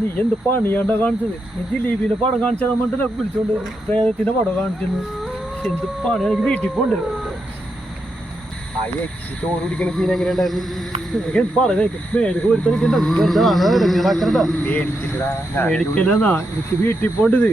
നീ എന്ത് പണിയാണ്ട കാണിച്ചത്? നീ ദിലീപിന്റെ പടം കാണിച്ചാൽ നമ്മണ്ട് വിളിച്ചോണ്ട്. പ്രേതത്തിന്റെ പടം കാണിക്കുന്നു എന്ത് പണി എനിക്ക് വീട്ടിൽ പോണ്ട് ആ യക്ഷി ചോറ് കുടിക്കുന്ന സീൻ എങ്ങനെ ഉണ്ടായിരുന്നു പറയുന്നത് മേടിക്ക് പേടിച്ചിട്ടാ മേടിക്കലെന്നാ എനിക്ക് വീട്ടിൽ പോണ്ടത്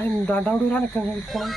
എന്താണ്ട് അവിടെ ഒരു അനക്കം കേൾക്കണം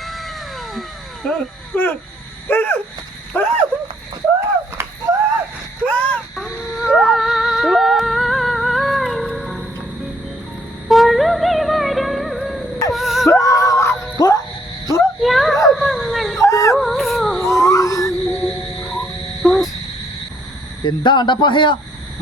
എന്താണ്ട പഹയ?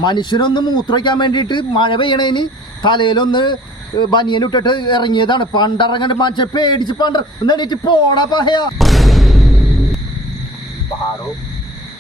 മനുഷ്യനൊന്ന് മൂത്രയ്ക്കാൻ വേണ്ടിയിട്ട് മഴ പെയ്യണേന് തലയിലൊന്ന് ബനിയൻ ബനിയനിട്ടിട്ട് ഇറങ്ങിയതാണ്. പണ്ടിറങ്ങണ്ട് മനുഷ്യൻ പേടിച്ച് പണ്ട് എന്നിട്ട് എണീറ്റ് പോടാ പഹയ.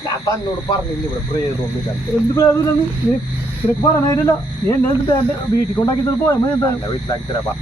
ഞാൻ തന്നോട് പറഞ്ഞില്ല ഇവിടെ പ്രേതമൊന്നുമില്ല എന്ത് പ്രേതമില്ലെന്ന് നിനക്ക് നിനക്ക് പറഞ്ഞില്ല നീ എന്നെ എന്ത് വേണ്ട വീട്ടിൽ കൊണ്ടാക്കി തന്നെ പോയാൽ മതി എന്താ നല്ല വീട്ടിലാക്കി തരാപ്പാ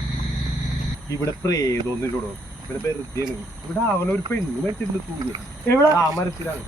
ഇവിടെ പ്രേതമൊന്നുമില്ലടോ ഇവിടെ. വെറുതെയാണ്. ഇവിടെ അവനൊരു പെണ്ണ് മരിച്ചിട്ടുണ്ട് എവിടെ? ആ മരത്തിലാണ്.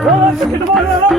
എന്ത് വേണം നീ